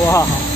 哇